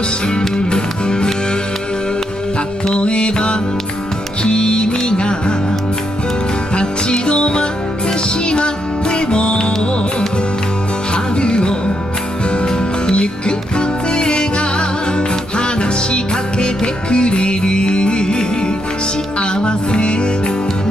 例えば君が立ち止まってしまっても春を行く風が話しかけてくれる。幸せ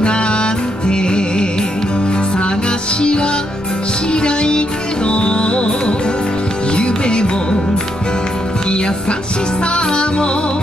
なんて探しはしないけど夢も優しさも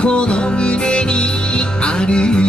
この胸にある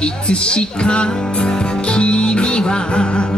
いつしか君は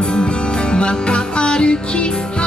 また歩き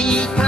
一。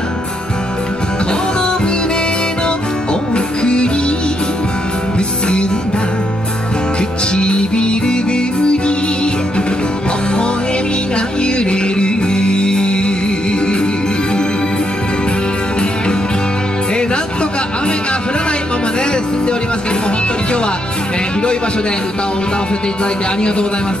けども本当に今日は、えー広い場所で歌を歌わせていただいてありがとうございます、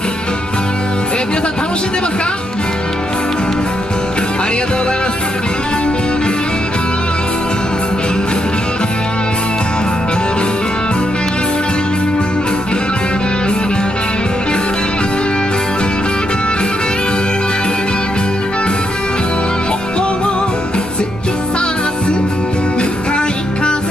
えー皆さん楽しんでますか？ありがとうございます。